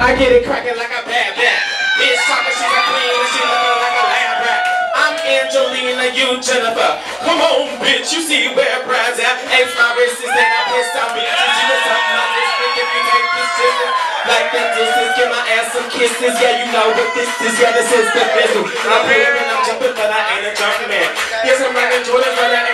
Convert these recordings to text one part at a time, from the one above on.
cracking like a bad bat. Bitch talking, she's a queen, and she looking like a lab rat. I'm Angelina, you Jennifer. Come on, bitch, you see where Brad's at. Ace my wrist and I pissed me. Did you was up my district if you take this shit? Like them disses, give my ass some kisses. Yeah, you know what this is. Yeah, this is the business. I'm moving, I'm jumping, but I ain't a jumping man. Yes, I'm rocking Jordans, but I ain't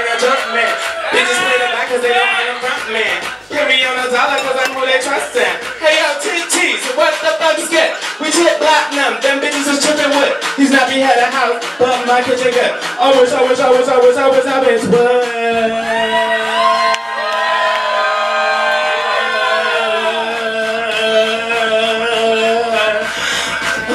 but my kitchen good. I wish, I wish, I wish, I wish, I wish I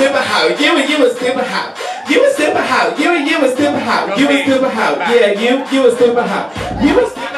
stupid hoe. You a you a stupid hoe. You a stupid hoe. You a you a stupid hoe. You a stupid hoe. Yeah, you you a stupid hoe. You a stupid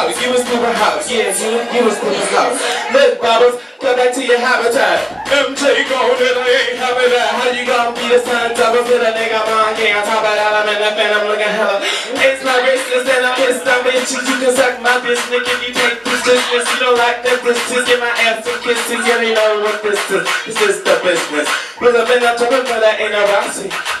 hoe. You a stupid hoe. Yeah, you you a stupid hoe. Look, Bubbles, come back to your habitat. MJ gone and I ain't having that. How you gonna be the son double to the nigga monkey on top of that? I'm in the fan, I'm looking hella. It's my racist and I'm pissed on bitches. You can suck my bitch, nigga. You take this business. You don't like the business. Get my ass some kisses. Yeah, they know what this is. This is the business. Pull up and I'm jumping, but I ain't a Rossi.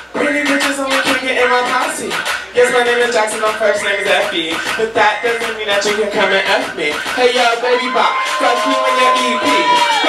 Pretty bitches only kicking in my posse. Yes, my name is Jackson, my first name is F.E. But that doesn't mean that you can come and F me. Hey, yo, baby bop, fuck you and your EP.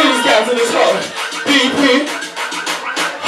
Who's in this hole? BP.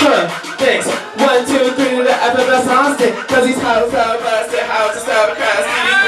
Huh, thanks. One, two, three the F of the song stick. Cause these hoes so busted, hoes are so crusty. These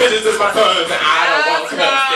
bitches is my sons I don't want are.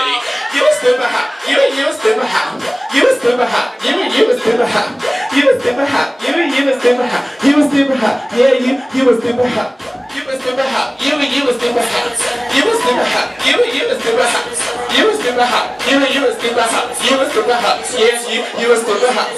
Stupid hop, you a you a stupid hop. You a stupid hop, you a you a stupid hop. You a stupid hop, you a you a stupid hop. You a stupid hop, yeah you you a stupid hop. You a stupid hop, you a you a stupid hop. You a stupid hop, you a you a stupid hop. You a stupid hop, you a you a stupid hop. You a stupid hop, yes you you a stupid hop.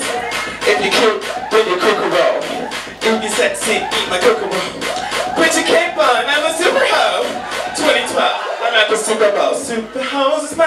If you cook, then you cook a roll. If you sexy, eat my cookie roll. Put your cape on, I'm a super hoe. 2012, I'm at the Super Bowl. Super hoes is my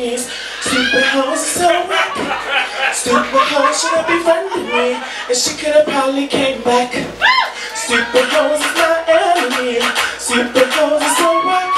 enemies. Super hoes is so whack. Super hoes shouldn't be friendly me. And she could have probably came back. Super hoes is my enemy. Super hoes is so whack.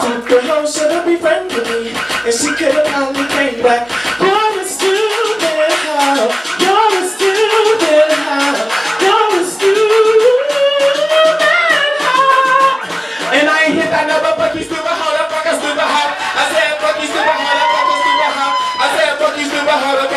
Super hoes shouldn't be friendly me. And she could have probably came back.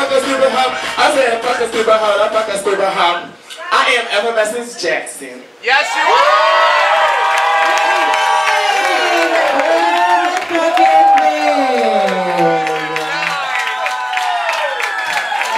Stupid hoe, the fuck a stupid hoe. I said fuck a stupid hoe, the fuck a stupid hoe. I am Effervescence Jackson. Yes, you are.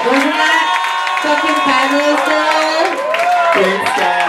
Wasn't fucking fabulous though? Thanks, guys.